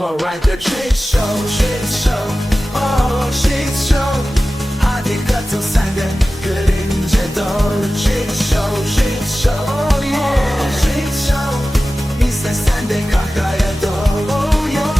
Alright the shit show, shit show, oh shit show. Hadi katıl sen de görünce doğru. Shit show, shit show, oh yeah Shit show, iste sen de kahkahaya doğru. Oh yeah,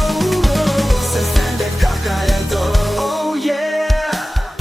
iste sen de kahkahaya doğru. Oh yeah.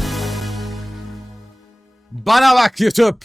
Bana bak YouTube.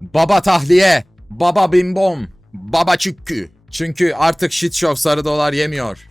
Baba tahliye, baba bimbom, baba çükkü. Çünkü artık shit show sarı dolar yemiyor.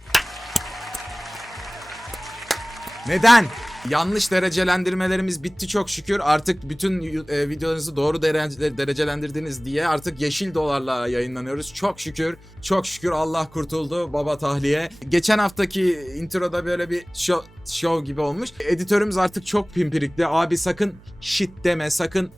Neden? Yanlış derecelendirmelerimiz bitti çok şükür. Artık bütün e, videolarınızı doğru derece- derecelendirdiniz diye artık yeşil dolarla yayınlanıyoruz. Çok şükür, çok şükür Allah kurtuldu baba tahliye. Geçen haftaki introda böyle bir show, show gibi olmuş. Editörümüz artık çok pimpirikli. Abi sakın shit deme, sakın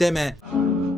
deme.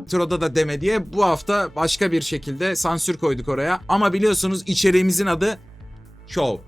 Introda da deme diye bu hafta başka bir şekilde sansür koyduk oraya. Ama biliyorsunuz içeriğimizin adı show.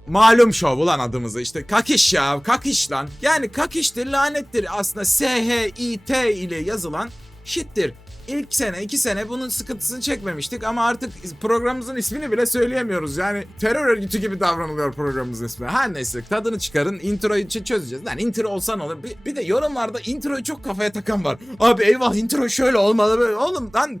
Malum şov ulan adımızı işte kakiş ya kakiş lan. Yani kakiştir lanettir aslında S-H-I-T ile yazılan shittir. İlk sene iki sene bunun sıkıntısını çekmemiştik ama artık programımızın ismini bile söyleyemiyoruz. Yani terör örgütü gibi davranılıyor programımızın ismi. Her neyse tadını çıkarın introyu çözeceğiz. Lan intro olsa ne olur? Bir, bir de yorumlarda introyu çok kafaya takan var. Abi eyvah intro şöyle olmalı böyle. Oğlum lan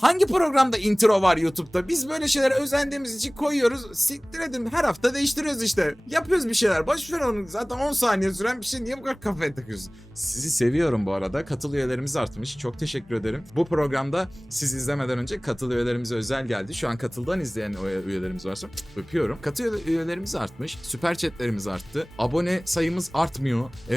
hangi programda intro var YouTube'da? Biz böyle şeylere özendiğimiz için koyuyoruz. Siktir edin her hafta değiştiriyoruz işte. Yapıyoruz bir şeyler. Boş ver onu. Zaten 10 saniye süren bir şey niye bu kadar kafaya takıyorsun? Sizi seviyorum bu arada. Katıl üyelerimiz artmış. Çok teşekkür ederim. Bu programda siz izlemeden önce katıl üyelerimize özel geldi. Şu an katıldan izleyen üye- üyelerimiz varsa öpüyorum. Katıl üyelerimiz artmış. Süper chatlerimiz arttı. Abone sayımız artmıyor. Ee,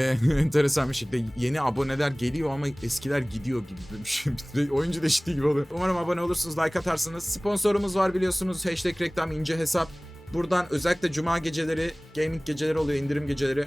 enteresan bir şekilde yeni aboneler geliyor ama eskiler gidiyor gibi bir şey. Oyuncu değişikliği gibi oluyor. Umarım abone olursunuz, like atarsınız. Sponsorumuz var biliyorsunuz. Hashtag reklam ince hesap. Buradan özellikle cuma geceleri, gaming geceleri oluyor, indirim geceleri.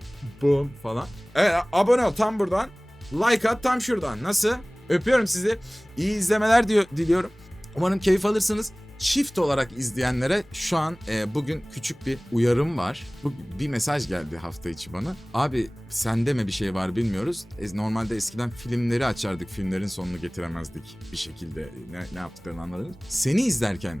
Boom falan. Evet abone ol tam buradan. Like at tam şuradan. Nasıl? Öpüyorum sizi. İyi izlemeler diyor, diliyorum. Umarım keyif alırsınız. Çift olarak izleyenlere şu an e, bugün küçük bir uyarım var. Bu bir mesaj geldi hafta içi bana. Abi sende mi bir şey var bilmiyoruz. E, normalde eskiden filmleri açardık. Filmlerin sonunu getiremezdik bir şekilde. Ne, ne yaptıklarını anladınız. Seni izlerken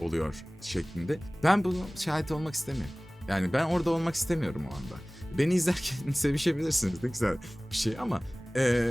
oluyor şeklinde. Ben bunu şahit olmak istemiyorum. Yani ben orada olmak istemiyorum o anda. Beni izlerken sevişebilirsiniz ne güzel bir şey ama e,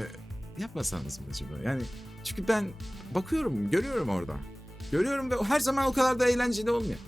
yapmasanız mı acaba? Yani çünkü ben bakıyorum, görüyorum orada. Görüyorum ve her zaman o kadar da eğlenceli olmuyor.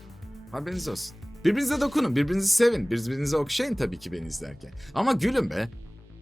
Haberiniz olsun. Birbirinize dokunun, birbirinizi sevin, birbirinize okşayın tabii ki beni izlerken. Ama gülün be.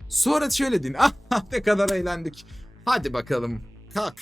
Sonra şöyle deyin, ah ne kadar eğlendik. Hadi bakalım, kalk.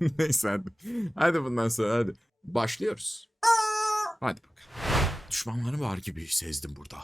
Neyse hadi. Hadi bundan sonra hadi. Başlıyoruz. Hadi. Düşmanları var gibi sezdim burada.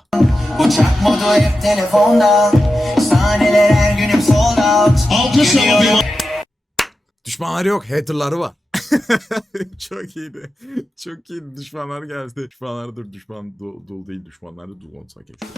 Uçak modu hep telefonda Sahneler her günüm sold out Geliyorum Düşmanları yok, haterları var. Çok iyiydi. Çok iyiydi. Düşmanlar geldi. Düşmanlar dur. Düşman dul, dul değil. Düşmanları dul olsa geçiyor.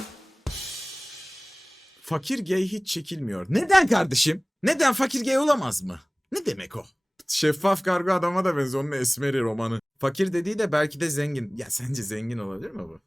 Fakir gay hiç çekilmiyor. Neden kardeşim? Neden fakir gay olamaz mı? Ne demek o? Şeffaf kargo adama da benziyor. Onun esmeri romanı. Fakir dediği de belki de zengin. Ya sence zengin olabilir mi bu?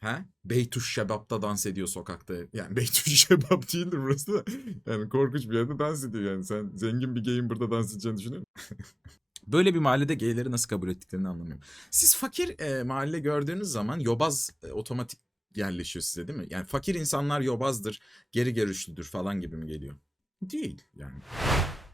Ha? Beytuş Şebap'ta dans ediyor sokakta. Yani Beytuş Şebap değildir burası da. Yani korkunç bir yerde dans ediyor yani. Sen zengin bir gay'in burada dans edeceğini düşünüyor musun? Böyle bir mahallede gayleri nasıl kabul ettiklerini anlamıyorum. Siz fakir e, mahalle gördüğünüz zaman yobaz e, otomatik yerleşiyor size değil mi? Yani fakir insanlar yobazdır, geri görüşlüdür falan gibi mi geliyor? Değil yani.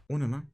O ne lan?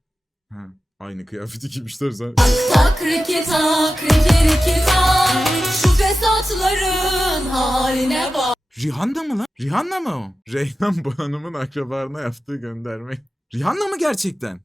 Ha, aynı kıyafeti giymişler sen. Tak riki tak riki riki tak Şu fesatların haline bak Rihanna mı lan? Rihanna mı o? Reyhan bu hanımın akrabalarına yaptığı gönderme. Rihanna mı gerçekten?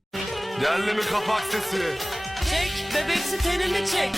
Geldi mi kapak sesi? Çek bebeksi tenini çek.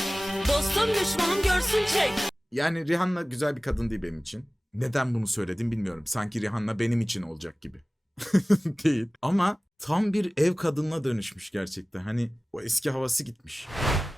Dostum düşmanım görsün çek. Yani Rihanna güzel bir kadın değil benim için. Neden bunu söyledim bilmiyorum. Sanki Rihanna benim için olacak gibi. değil. Ama tam bir ev kadınına dönüşmüş gerçekten. Hani o eski havası gitmiş.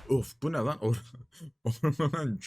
Of bu ne lan? Or Orman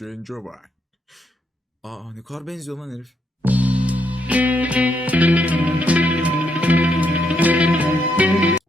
var. Aa ne kadar benziyor lan herif.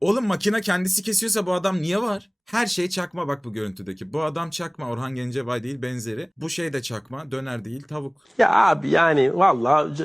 Oğlum makine kendisi kesiyorsa bu adam niye var? Her şey çakma bak bu görüntüdeki. Bu adam çakma Orhan Gencebay değil benzeri. Bu şey de çakma döner değil tavuk. Ya abi yani vallahi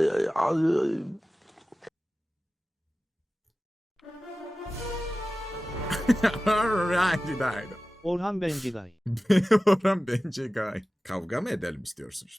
Orhan Bencegay. Orhan bence gay. Kavga mı edelim istiyorsun?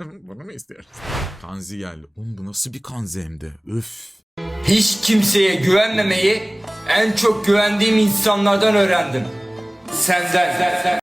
Bunu mu istiyorsun? Kanzi geldi. Oğlum bu nasıl bir kanzi hem de? Üf. Hiç kimseye güvenmemeyi en çok güvendiğim insanlardan öğrendim. Senden.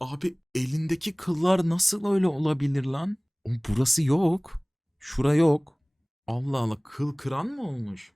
Abi elindeki kıllar nasıl öyle olabilir lan? Oğlum burası yok. Şura yok. Allah Allah kıl kıran mı olmuş?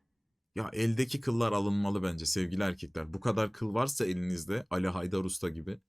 Ya eldeki kıllar alınmalı bence sevgili erkekler. Bu kadar kıl varsa elinizde Ali Haydar Usta gibi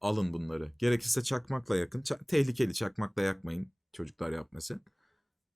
alın bunları. Gerekirse çakmakla yakın. Ça- tehlikeli çakmakla yakmayın. Çocuklar yapmasın.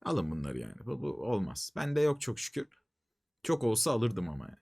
Alın bunları yani. Bu, bu olmaz. Bende yok çok şükür. Çok olsa alırdım ama yani.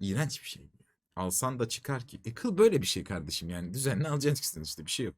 İğrenç bir şey. Alsan da çıkar ki. E kıl böyle bir şey kardeşim yani. Düzenli alacaksın işte bir şey yok.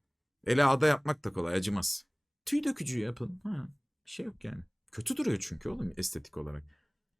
Ele ağda yapmak da kolay acımaz. Tüy dökücü yapın. Ha, bir şey yok yani. Kötü duruyor çünkü oğlum estetik olarak.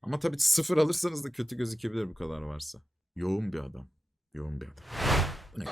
Ama tabii sıfır alırsanız da kötü gözükebilir bu kadar varsa. Yoğun bir adam. Yoğun bir adam.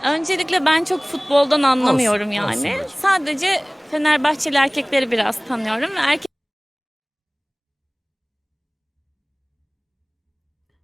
Öncelikle ben çok futboldan anlamıyorum Olsun, yani. olsun bacım. Sadece Fenerbahçeli erkekleri biraz tanıyorum ve erkek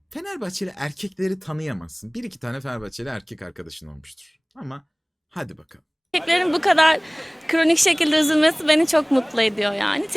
Fenerbahçeli erkekleri tanıyamazsın. Bir iki tane Fenerbahçeli erkek arkadaşın olmuştur. Ama hadi bakalım. Erkeklerin bu kadar kronik şekilde üzülmesi beni çok mutlu ediyor yani.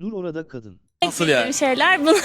Dur orada kadın. Nasıl Tek şeyler bunu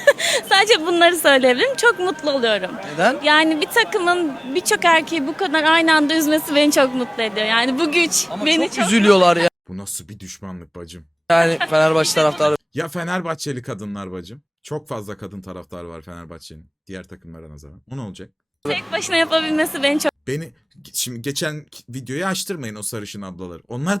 sadece bunları söyleyebilirim. Çok mutlu oluyorum. Neden? Yani bir takımın birçok erkeği bu kadar aynı anda üzmesi beni çok mutlu ediyor. Yani bu güç beni çok, üzülüyorlar ya. Bu nasıl bir düşmanlık bacım? Yani Fenerbahçe taraftarı. Ya Fenerbahçeli kadınlar bacım. Çok fazla kadın taraftar var Fenerbahçe'nin. Diğer takımlara nazaran. O ne olacak? Tek başına yapabilmesi beni çok Beni şimdi geçen videoyu açtırmayın o sarışın ablaları. Onlar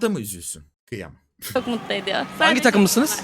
da mı üzülsün? Kıyamam. çok mutlu ediyor. Hangi Sadece takımlısınız?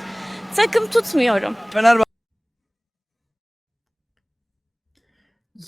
takım tutmuyorum. Fenerbahçe.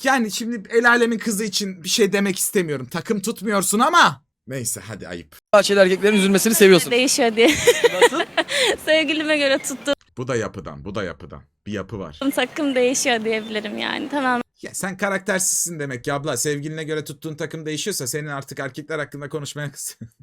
Yani şimdi el alemin kızı için bir şey demek istemiyorum. Takım tutmuyorsun ama. Neyse hadi ayıp. Fenerbahçeli erkeklerin üzülmesini seviyorsun. Değişiyor diye. Sevgilime göre tuttuğum Bu da yapıdan, bu da yapıdan. Bir yapı var. takım değişiyor diyebilirim yani. Tamamen Ya sen karaktersizsin demek ki abla. Sevgiline göre tuttuğun takım değişiyorsa senin artık erkekler hakkında konuşmaya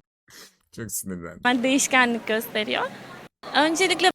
Çok sinirlendim. değişkenlik gösteriyor. Öncelikle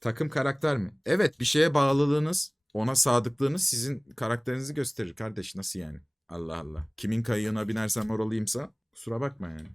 Takım karakter mi? Evet bir şeye bağlılığınız, ona sadıklığınız sizin karakterinizi gösterir kardeş. Nasıl yani? Allah Allah. Kimin kayığına binersem oralıyımsa kusura bakma yani.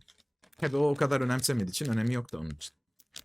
Tabii o o kadar önemsemediği için önemi yok da onun için.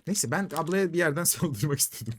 Neyse ben ablaya bir yerden saldırmak istedim.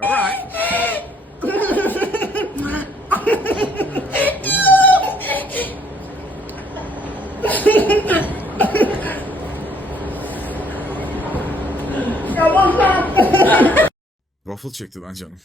Alright. Waffle çekti lan canım.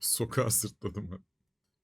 Sokağa sırtladım ben.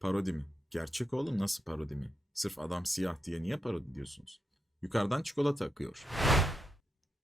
Parodi mi? Gerçek oğlum nasıl parodi mi? Sırf adam siyah diye niye parodi diyorsunuz? Yukarıdan çikolata akıyor.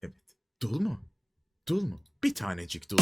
Evet. Dul mu? Dul mu? Bir tanecik dul.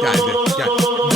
Geldi. Gel.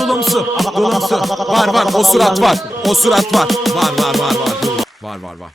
Dulumsu. Dulumsu. Var var. O surat var. O surat var. Var var var var. Dul var. Var var var.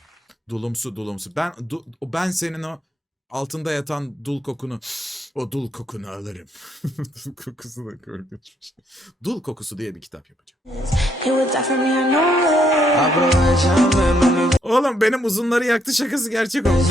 Dulumsu dulumsu. Ben du- ben senin o altında yatan dul kokunu o dul kokunu alırım. dul kokusu da korkunçmuş. Dul kokusu diye bir kitap yapacağım. Oğlum benim uzunları yaktı şakası gerçek oldu.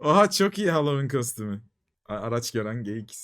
Oha çok iyi Halloween kostümü. Araç gören geyik.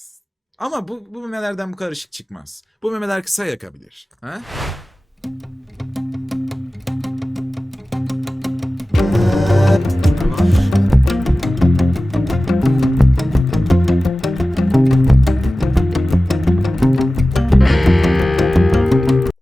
Ama bu, bu memelerden bu kadar ışık çıkmaz. Bu memeler kısa yakabilir. Ha?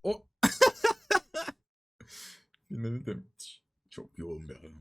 O... Çok yoğun bir adam.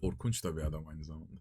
Korkunç da bir adam aynı zamanda.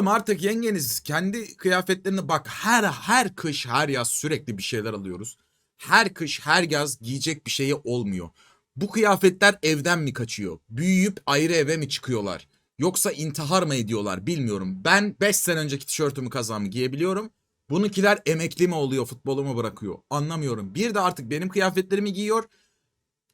Oğlum artık yengeniz kendi kıyafetlerini bak her her kış her yaz sürekli bir şeyler alıyoruz. Her kış her yaz giyecek bir şeyi olmuyor. Bu kıyafetler evden mi kaçıyor? Büyüyüp ayrı eve mi çıkıyorlar? Yoksa intihar mı ediyorlar bilmiyorum. Ben 5 sene önceki tişörtümü kazağımı giyebiliyorum. Bununkiler emekli mi oluyor futbolumu bırakıyor? Anlamıyorum. Bir de artık benim kıyafetlerimi giyiyor.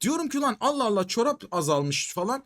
Diyorum ki ulan Allah Allah çorap azalmış falan.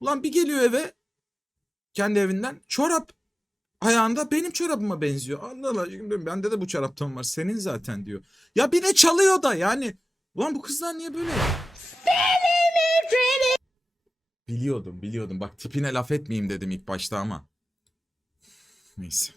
Ulan bir geliyor eve kendi evinden çorap ayağında benim çorabıma benziyor. Allah Allah şimdi bende de bu çoraptan var senin zaten diyor. Ya bir de çalıyor da yani. Ulan bu kızlar niye böyle? Biliyordum biliyordum bak tipine laf etmeyeyim dedim ilk başta ama. Neyse.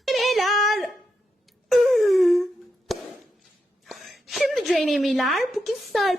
Şimdi Ceyne'miler bugün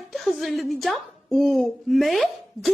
birlikte hazırlanacağım. O, M, G,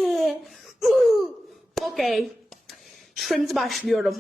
U. Okey. Şuramizi başlıyorum.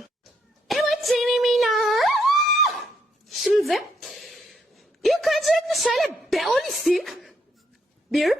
Ceyne'miler. Şimdi ilk öncelikle şöyle Beolis'in bir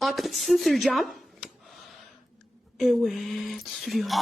akıbıtısını süreceğim. Evet sürüyorum.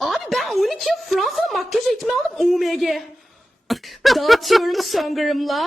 Abi ben 12 yıl Fransa'da makyaj eğitimi aldım OMG. Dağıtıyorum söngürümle.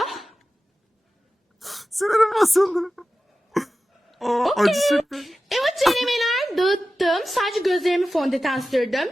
Sinirim basıldı. Aa, acı çekti. Evet cenemeler dağıttım. Sadece gözlerimi fondöten sürdüm.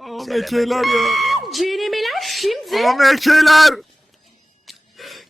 Aa, mekeyler ya. Cenemeler şimdi Aa, mekeyler.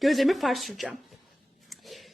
gözlerimi far süreceğim.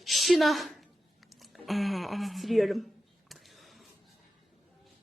Şuna sürüyorum.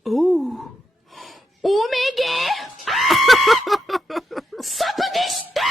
Oo. OMG! Sapı düştü!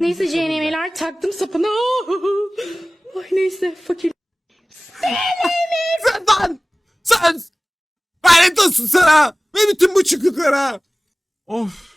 Neyse cenemeler taktım sapını. Ay neyse fakir. Sen. Sen. Lanet olsun sana. Ve bütün bu çıkıklara. Of.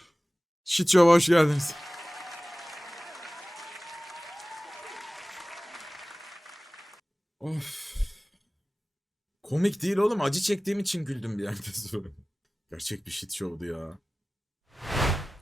Shit Show'a hoş geldiniz. Of. Komik değil oğlum. Acı çektiğim için güldüm bir yerde sonra. Gerçek bir shit show'du ya.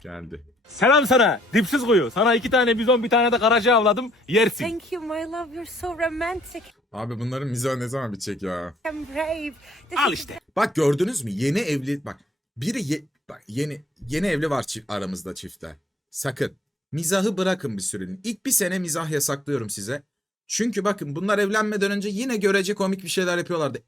Geldi. Selam sana. Dipsiz kuyu. Sana iki tane bizon bir tane de karaca avladım. Yersin. Thank you my love you're so romantic Abi bunların mizahı ne zaman bitecek ya? and brave. This Al işte. Bak gördünüz mü? Yeni evli bak. Biri ye- bak yeni yeni evli var çift, aramızda çiftler. Sakın mizahı bırakın bir süreliğine. İlk bir sene mizah yasaklıyorum size. Çünkü bakın bunlar evlenmeden önce yine görece komik bir şeyler yapıyorlardı.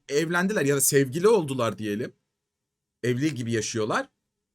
Evlendiler ya da sevgili oldular diyelim. Evli gibi yaşıyorlar.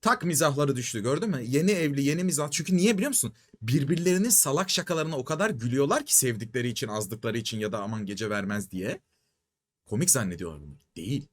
Tak mizahları düştü gördün mü? Yeni evli yeni mizah. Çünkü niye biliyor musun? Birbirlerinin salak şakalarına o kadar gülüyorlar ki sevdikleri için azdıkları için ya da aman gece vermez diye. Komik zannediyorlar bunu. Değil.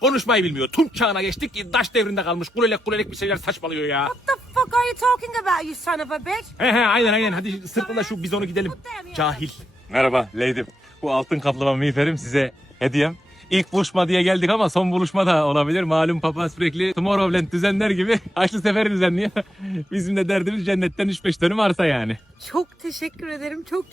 Konuşmayı bilmiyor. Tunç çağına geçtik. Taş devrinde kalmış. Kulelek kulelek bir şeyler saçmalıyor ya. the fuck are you talking about you son of a bitch? He he aynen aynen. Hadi sırtla şu bizonu gidelim. Cahil. Merhaba Leydim. Bu altın kaplama miğferim size hediyem. İlk buluşma diye geldik ama son buluşma da olabilir. Malum papa sürekli Tomorrowland düzenler gibi Haçlı Seferi düzenliyor. Bizim de derdimiz cennetten 3-5 dönüm arsa yani. Çok teşekkür ederim. Çok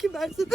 kibarsın.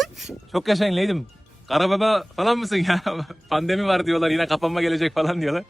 Çok yaşayın Leydim. Karababa falan mısın ya? Pandemi var diyorlar yine kapanma gelecek falan diyorlar.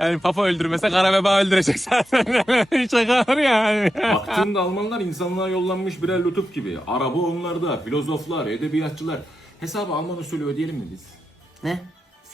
Yani papa öldürmese Karababa öldürecek zaten. Şaka var yani. Baktığında Almanlar insanlığa yollanmış birer lütuf gibi. Araba onlarda, filozoflar, edebiyatçılar. Hesabı Alman usulü ödeyelim mi biz? Ne?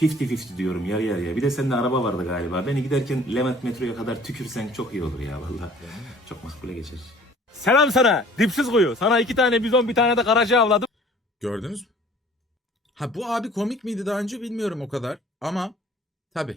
50-50 diyorum yarı yarıya. Bir de sende araba vardı galiba. Beni giderken Levent metroya kadar tükürsen çok iyi olur ya vallahi. Çok makbule geçer. Selam sana. Dipsiz kuyu. Sana iki tane bizon bir tane de karaca avladım. Gördünüz mü? Ha bu abi komik miydi daha önce bilmiyorum o kadar. Ama tabi.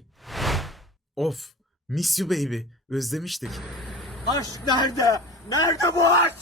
Of. Miss you baby. Özlemiştik. Aşk nerede? Nerede bu aşk?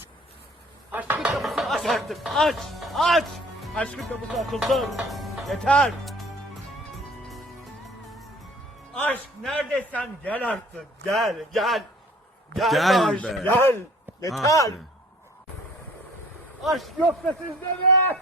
Aşkın kapısını aç artık. Aç! Aç! Aşkın kapısı açılsın. Yeter! Aşk neredeysen gel artık. Gel, gel. Gel, Gel aşk, be. gel. Yeter. Ah be. Aşk yoksa sizde mi?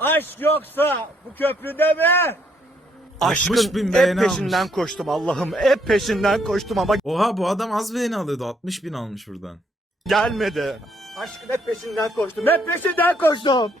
Aşk yoksa bu köprüde mi? 60 Aşkın bin hep beğeni peşinden almış. koştum Allah'ım. Hep peşinden koştum ama Oha bu adam az beğeni alıyordu. 60 bin almış buradan. gelmedi. Aşkın hep peşinden koştum. Hep peşinden koştum.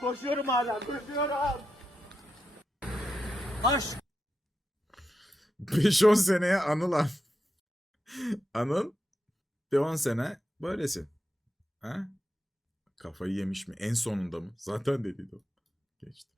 Koşuyorum hala. Koşuyorum. Aşk 5-10 seneye Anıl abi. Anıl ve 10 sene böylesi. Ha? Kafayı yemiş mi? En sonunda mı? Zaten dediydi o. Geçti.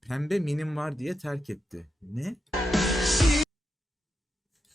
Pembe minim var diye terk etti. Ne?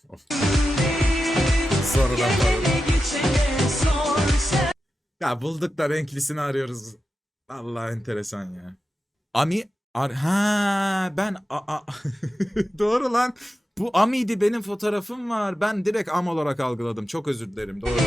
Pardon. Ya bulduk da renklisini arıyoruz. Allah enteresan ya. Ami ar ha ben a, a- doğru lan. Bu Ami'di benim fotoğrafım var. Ben direkt Am olarak algıladım. Çok özür dilerim. Doğru.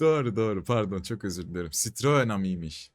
doğru doğru pardon çok özür dilerim. Citroen Ami'ymiş.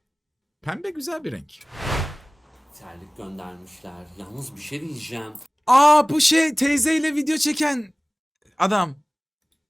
Pembe güzel bir renk. Terlik göndermişler. Yalnız bir şey diyeceğim. Aa bu şey teyzeyle video çeken adam.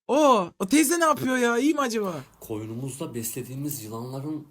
O, o teyze ne yapıyor ya? İyi mi acaba? Koyunumuzda beslediğimiz yılanların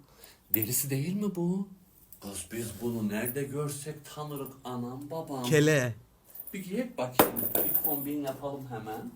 derisi değil mi bu? Kız biz bunu nerede görsek tanırık anam babam. Kele. Bir giyip bakayım. Bir kombin yapalım hemen.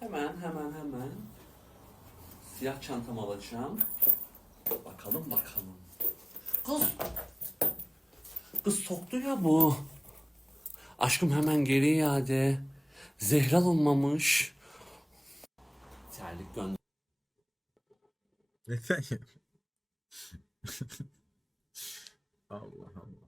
Hemen hemen hemen. Siyah çantam alacağım. Bakalım bakalım. Kız. Kız soktu ya bu. Aşkım hemen geri iade. Zehra olmamış. Terlik gönder. Ya? Allah Allah.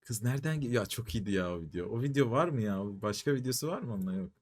Kız nereden geliyor? Ya çok iyiydi ya o video. O video var mı ya? Başka videosu var mı onunla yok.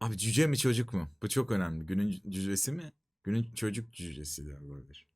Abi cüce mi çocuk mu? Bu çok önemli. Günün cücesi mi? Günün çocuk cücesi de olabilir.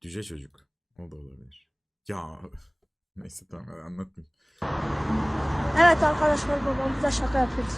Cüce çocuk. O da olabilir. Ya neyse tamam anlatmayayım. Evet arkadaşlar babamıza şaka yapıyoruz.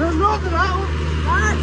Ya ne oldu lan? Ben,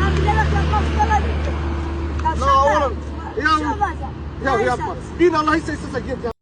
ben bilerek yapmak istemedim. Ya şaka. oğlum, Bir ya- şey olmaz ya. Ya Neyse. yapma. Bin Allah istesene git ya.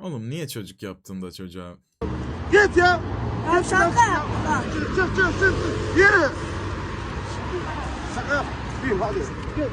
Oğlum niye çocuk yaptın da çocuğa? Git ya. Ya şaka yapma. Çık çık çık çık. çık. Yürü. Şaka yap. Bin hadi. Git.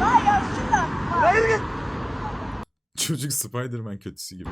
Vay yaşlılar. Hayır git. Çocuk Spider-Man kötüsü gibi.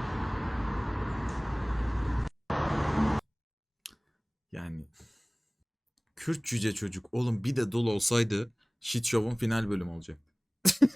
Yani Kürt cüce çocuk. Oğlum bir de dul olsaydı Shit Show'un final bölümü olacak.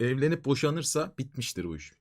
Evlenip boşanırsa bitmiştir bu iş.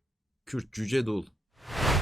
Kürt cüce dul.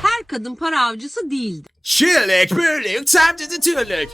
Her kadın para avcısı değildir. Çürlük, bürlük, tam dedi türlük.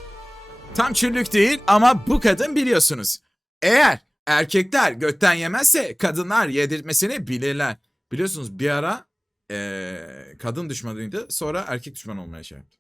Tam çürlük değil ama bu kadın biliyorsunuz. Eğer erkekler götten yemezse kadınlar yedirtmesini bilirler. Biliyorsunuz bir ara eee, kadın düşmanıydı sonra erkek düşman olmaya şey yaptı.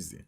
İzleyin.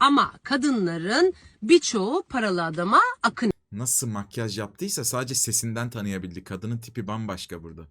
Ama kadınların birçoğu paralı adama akın Nasıl makyaj yaptıysa sadece sesinden tanıyabildik. Kadının tipi bambaşka burada.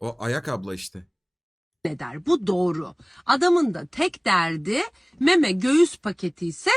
O ayak abla işte. eder. Bu doğru. Adamın da tek derdi meme göğüs paketi ise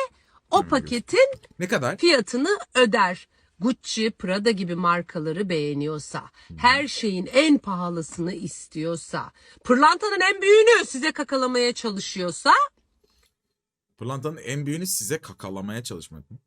o Meme göğüs. paketin Ne kadar? fiyatını öder. Gucci, Prada gibi markaları beğeniyorsa, her şeyin en pahalısını istiyorsa, pırlantanın en büyüğünü size kakalamaya çalışıyorsa, Pırlantanın en büyüğünü size kakalamaya çalışmak mı?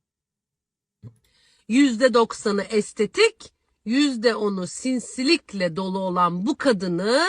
yüzde doksanı estetik, yüzde onu sinsilikle dolu olan bu kadını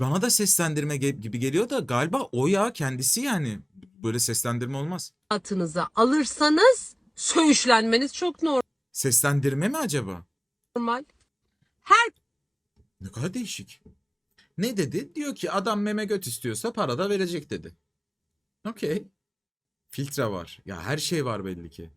Bana da seslendirme ge- gibi geliyor da galiba o ya kendisi yani. Böyle seslendirme olmaz. hayatınıza alırsanız söğüşlenmeniz çok Seslendirme mi acaba? normal. Her Ne kadar değişik. Ne dedi? Diyor ki adam meme göt istiyorsa para da verecek dedi. Okey. Filtre var. Ya her şey var belli ki.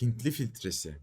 Hintli filtresi.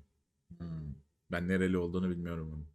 Hmm. Ben nereli olduğunu bilmiyorum onun.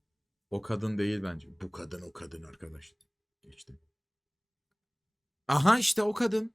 O kadın değil bence. Bu kadın o kadın arkadaş. Geçti. Aha işte o kadın.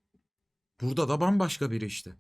Burada da bambaşka biri işte.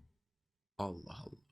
Allah Allah.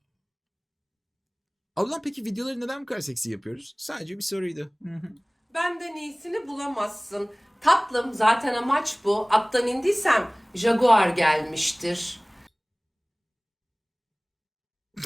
Allah'ım peki videoları neden bu kadar seksi yapıyoruz? Sadece bir soruydu. Hı hı. Benden iyisini bulamazsın. Tatlım zaten amaç bu. Attan indiysem Jaguar gelmiştir.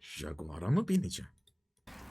Jaguar'a mı bineceğim?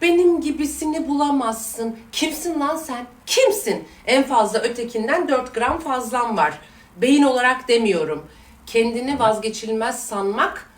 Benim gibisini bulamazsın. Kimsin lan sen? Kimsin? En fazla ötekinden 4 gram fazlan var. Beyin olarak demiyorum. Kendini vazgeçilmez sanmak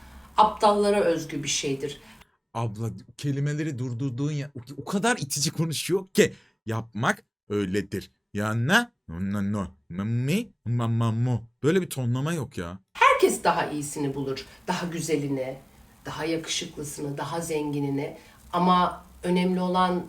aptallara özgü bir şeydir. Abla kelimeleri durdurduğun ya o- kadar itici konuşuyor ki yapmak öyledir. Ya ne? No no no. Mi? Mamamo. Böyle bir tonlama yok ya. Herkes daha iyisini bulur. Daha güzelini, daha yakışıklısını, daha zenginini. Ama önemli olan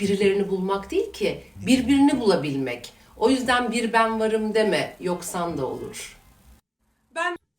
birilerini bulmak değil ki, birbirini bulabilmek. O yüzden bir ben varım deme, yoksan da olur.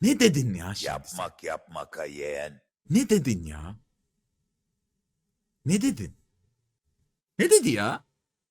Ne dedin ya şimdi? Yapmak yapmaka yeğen. Ne dedin ya? Ne dedin? Ne dedi ya?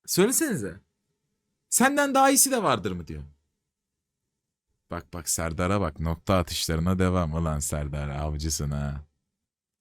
Söylesenize. Senden daha iyisi de vardır mı diyor. Bak bak Serdar'a bak nokta atışlarına devam ulan Serdar avcısın ha.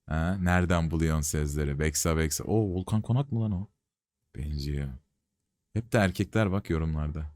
Ha? Nereden buluyorsun sözleri? Beksa beksa. Oo Volkan Konak mı lan o? Benziyor. Hep de erkekler bak yorumlarda.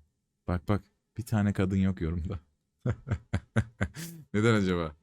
Bak bak bir tane kadın yok yorumda. Neden acaba?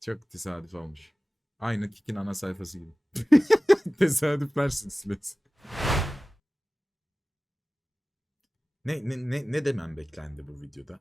Çok tesadüf olmuş. Aynı Kik'in ana sayfası gibi. Tesadüfler silsilesi. Ne, ne, ne, ne demem beklendi bu videoda?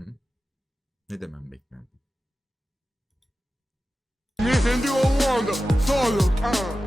Hı? Ne demem beklendi? Solo, ah.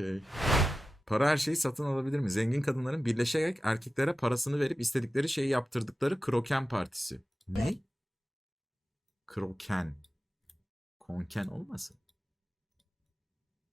Okey. Para her şeyi satın alabilir mi? Zengin kadınların birleşerek erkeklere parasını verip istedikleri şeyi yaptırdıkları kroken partisi. Ne? Kroken. Konken olmasın?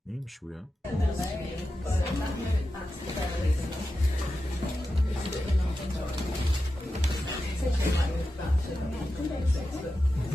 Neymiş bu ya?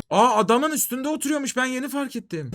Aa adamın üstünde oturuyormuş ben yeni fark ettim.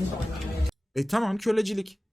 E tamam kölecilik.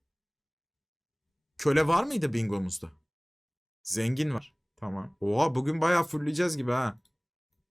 Köle var mıydı bingomuzda? Zengin var. Tamam. Oha bugün bayağı fullleyeceğiz gibi ha.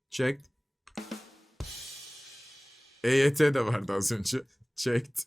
Checked. EYT de vardı az önce. Checked.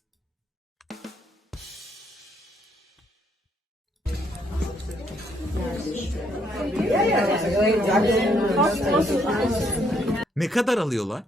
Ne kadar alıyorlar?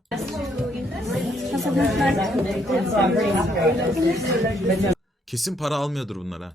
Kesin para almıyordur bunlar ha.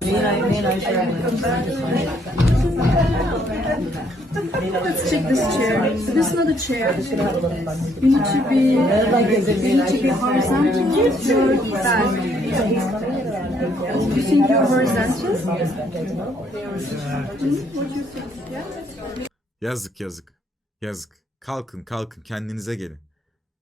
Let's check this chair. This is not a chair. You need to be, you need to be horizontal or back. You think you're horizontal? What do you think? Yeah? Yazık yazık. Yazık. Kalkın kalkın kendinize gelin.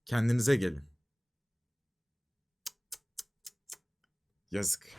Kendinize gelin. Yazık.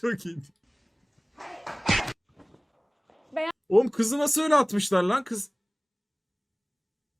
Çok iyiydi. Oğlum kızı nasıl öyle atmışlar lan kız?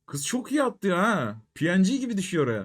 Kız çok iyi attı ya ha. PNG gibi düşüyor oraya.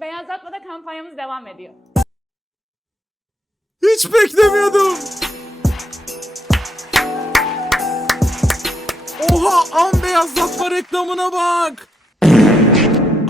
Beyazlatmada kampanyamız devam ediyor. Hiç beklemiyordum. Oha am beyazlatma reklamına bak.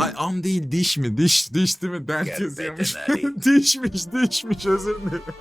Ay am değil diş mi? Diş diş değil mi? Dent yazıyormuş. dişmiş dişmiş özür dilerim.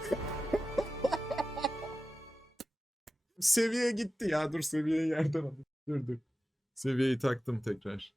Seviye gitti ya dur seviyeyi yerden alayım. Dur dur. Seviyeyi taktım tekrar.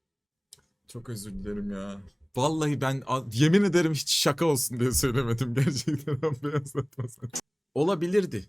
Çok özür dilerim ya. Vallahi ben yemin ederim hiç şaka olsun diye söylemedim gerçekten beyazlatmasın. Olabilirdi.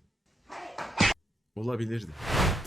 Olabilirdi.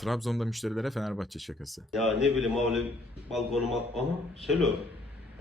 Trabzon'da müşterilere Fenerbahçe şakası. Ya ne bileyim öyle balkonuma... Aha Selo.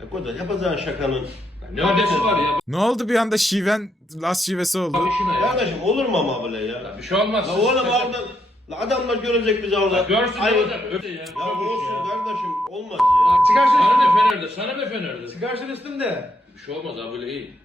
E koca yapacağın şakanın... Ne ödesi var ya? Ne oldu bir anda şiven, las şivesi oldu. İşine ya. Kardeşim olur mu ama böyle ya? Bir şey olmaz. La oğlum oradan... La adamlar görecek bizi orada. Görsün Ay- olacak? Öpte ya. Ya olsun kardeşim olmaz ya. Çıkarsın. Sana ne Fener'de? Sana ne Fener'de? Çıkarsın üstünde. Bir şey olmaz abi böyle iyi.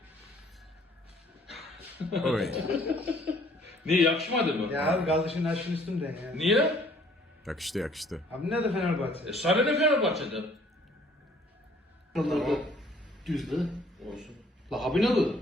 Oy. Niye yakışmadı mı? abi kardeşin aşkın üstünde ya. Niye? Yakıştı yakıştı. Abi ne de Fenerbahçe? E sana ne Fenerbahçe'de? Düzdü. Olsun. La abi ne bu?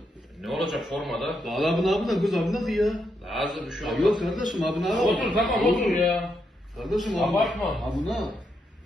Ne olacak formada? La abi ne yaptın kız abi ne ya? Lazım bir şey olmaz. Yok kardeşim abi ne Otur tamam otur ya. Kardeşim abi. Abartma. Abi ne?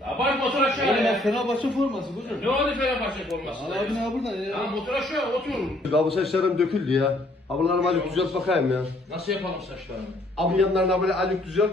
Abartma otur aşağı ya. Fenerbahçe forması kuzum. Ne oldu Fenerbahçe forması? Abi ne burada ya? Tamam otur aşağı otur. Abi saçlarım döküldü ya. Ablalarım Ali düzelt bakayım ya. Nasıl yapalım saçlarını? Abi yanlarına böyle Ali düzelt.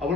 Abi...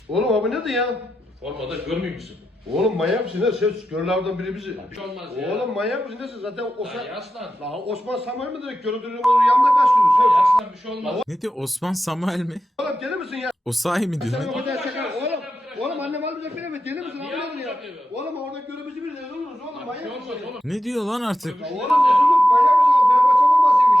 Oğlum abi ne ya? Formada görmüyor musun? Oğlum manyak mısın ne? Sen görlerden biri bizi. Bir şey olmaz ya. Oğlum manyak mısın ne? Zaten Ya Osman... yaslan. La Osman Samuel mi dedik? Görüntülüğün olur yanında kaç gündür? Sen... Yaslan bir şey olmaz. Ne diyor Osman Samuel mi? Oğlum deli misin ya? O sahi mi diyor? Sen lan? o kadar şaka. Oğlum, oğlum annem almayacak beni mi? Deli misin? Niye Abi ya? evi? Oğlum orada görümüzü bir de oluruz oğlum şey manyak olmaz mısın? oğlum. Ne diyor lan artık? Oğlum bozuluk manyak mısın? abi? Fenerbahçe formasıymış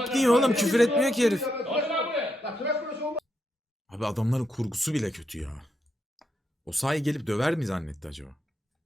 ya. Bip diyor oğlum küfür etmiyor ki herif. Otur lan buraya. La tıraş burası olmaz. Abi adamların kurgusu bile kötü ya. O sahi gelip döver mi zannetti acaba?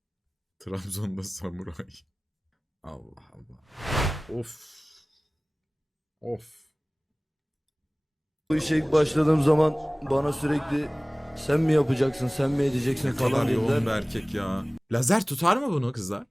Trabzon'da samuray. Allah Allah. Of. Of. Bu işe ilk başladığım zaman bana sürekli sen mi yapacaksın, sen mi edeceksin Ne kadar yoğun bir erkek ya. Lazer tutar mı bunu kızlar?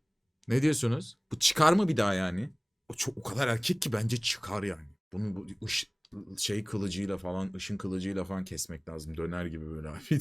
Ne diyorsunuz? Bu çıkar mı bir daha yani? O çok o kadar erkek ki bence çıkar yani. Bunu bu ış- şey kılıcıyla falan, ışın kılıcıyla falan kesmek lazım. Döner gibi böyle abi.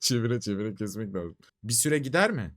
çevire çevire kesmek lazım. Bir süre gider mi?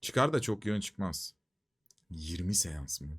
Çıkar da çok yön çıkmaz. 20 seans mı?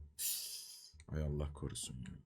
Ay Allah korusun ya.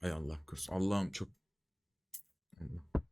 Ay Allah korusun. Allah'ım çok... Allah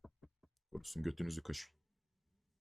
korusun götünüzü kaşın.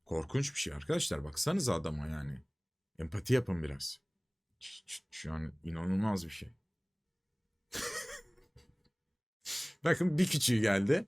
Korkunç bir şey arkadaşlar. Baksanıza adama yani. Empati yapın biraz. An inanılmaz bir şey. Bakın bir küçüğü geldi.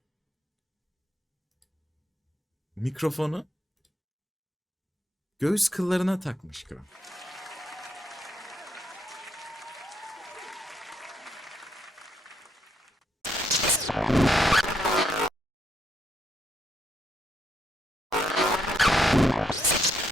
Mikrofonu göğüs kıllarına takmış kral.